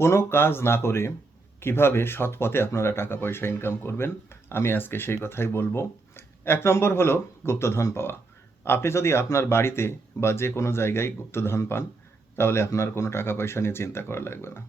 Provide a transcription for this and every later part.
কোনো কাজ না করে কীভাবে সৎ পথে আপনারা টাকা পয়সা ইনকাম করবেন, আমি আজকে সেই কথাই বলব। এক নম্বর হলো গুপ্তধন পাওয়া। আপনি যদি আপনার বাড়িতে বা যে কোনো জায়গায় গুপ্তধন পান, তাহলে আপনার কোনো টাকা পয়সা নিয়ে চিন্তা করা লাগবে না।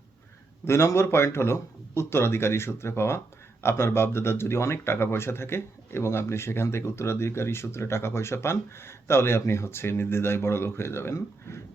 দুই নম্বর পয়েন্ট হলো উত্তরাধিকারী সূত্রে পাওয়া। আপনার বাপদাদার যদি অনেক টাকা পয়সা থাকে এবং আপনি সেখান থেকে উত্তরাধিকারী সূত্রে টাকা পয়সা পান, তাহলে আপনি হচ্ছে নির্দ্বিধায় বড় লোক হয়ে যাবেন।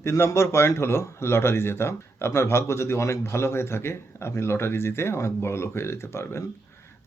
তিন নম্বর পয়েন্ট হলো লটারি জেতা। আপনার ভাগ্য যদি অনেক ভালো হয়ে থাকে, আপনি লটারি জিতে অনেক বড় লোক হয়ে যেতে পারবেন।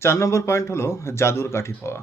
চার নম্বর পয়েন্ট হলো জাদুর কাঠি পাওয়া।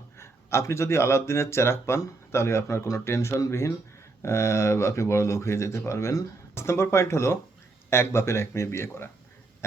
আপনি যদি আলাউদ্দিনের চেরাক পান, তাহলে আপনার কোনো টেনশনবিহীন আপনি বড় লোক হয়ে যেতে পারবেন। পাঁচ নম্বর পয়েন্ট হলো এক বাপের এক মেয়ে বিয়ে করা।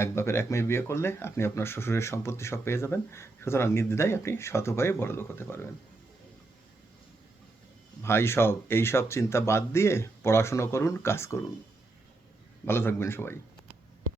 এক বাপের এক মেয়ে বিয়ে করলে আপনি আপনার শ্বশুরের সম্পত্তি সব পেয়ে যাবেন। সুতরাং নির্দ্বিধায় আপনি শত উপায়ে বড় লোক হতে পারবেন। ভাই সব এই সব চিন্তা বাদ দিয়ে পড়াশুনো করুন কাজ করুন। ভালো থাকবেন সবাই।